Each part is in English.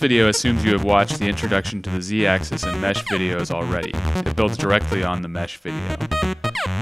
video assumes you have watched the introduction to the z-axis and mesh videos already. It builds directly on the mesh video.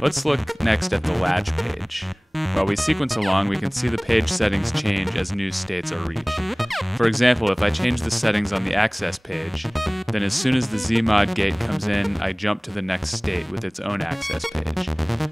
Let's look next at the latch page. While we sequence along, we can see the page settings change as new states are reached. For example, if I change the settings on the access page, then as soon as the Zmod gate comes in, I jump to the next state with its own access page.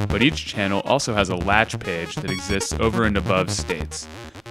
But each channel also has a latch page that exists over and above states.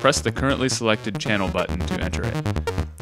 Press the currently selected channel button to enter it.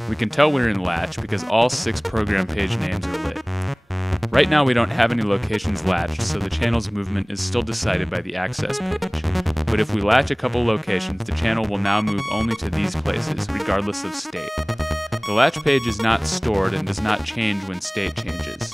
We can tell we're in latch because all six program page names are lit. Right now we don't have any locations latched, so the channel's movement is still decided by the access page. But if we latch a couple locations, the channel will now move only to these places, regardless of state. The latch page is not stored and does not change when state changes.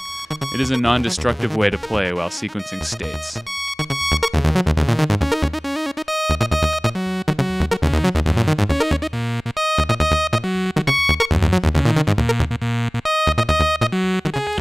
It is a non-destructive way to play while sequencing states.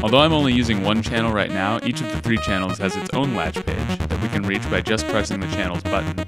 Although I'm only using one channel right now, each of the three channels has its own latch page that we can reach by just pressing the channels button.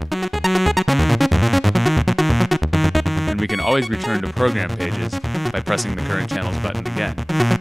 And we can always return to program pages by pressing the current channels button again.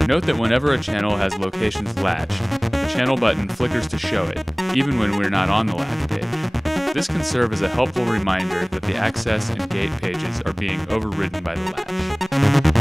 Note that whenever a channel has locations latched, the channel button flickers to show it, even when we're not on the latch page. This can serve as a helpful reminder that the access and gate pages are being overridden by the latch.